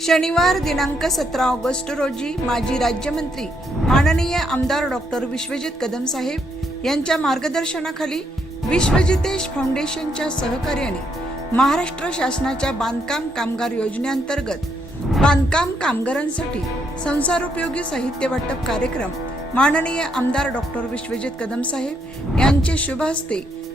शनिवार दिनांक सतरा ऑगस्ट रोजी माजी राज्यमंत्री माननीय आमदार डॉक्टर विश्वजित कदम साहेब यांच्या मार्गदर्शनाखाली विश्वजितेश फाउंडेशनच्या सहकार्याने महाराष्ट्र शासनाच्या बांधकाम कामगार योजनेअंतर्गत बांधकाम कामगारांसाठी संसारोपयोगी साहित्य वाटप कार्यक्रम माननीय आमदार डॉक्टर विश्वजित कदम साहेब यांचे शुभ हस्ते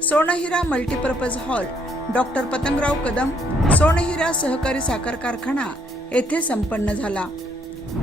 Sonhira multipurpose hall doctor Patangrao Kadam Sonhira सहकारी साखर कारखाना येथे संपन्न झाला.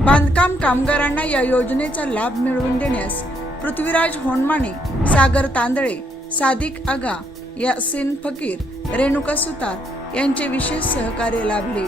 बांधकाम कामगारांना या योजनेचा लाभ मिळवून देण्यास पृथ्वीराज होनमाने सागर तांदळे सादिक आगा यासिन फकीर रेणुका सुतार यांचे विशेष सहकार्य लाभले.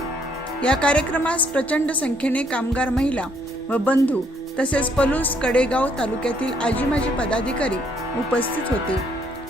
या कार्यक्रमास प्रचंड संख्येने कामगार महिला व बंधू तसेच पलूस कडेगाव तालुक्यातील आजी माजी पदाधिकारी उपस्थित होते.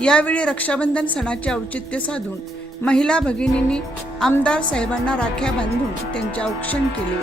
यावेळी रक्षाबंधन सणाचे औचित्य साधून महिला भगिनींनी आमदार साहेबांना राख्या बांधून त्यांचे औक्षण केले.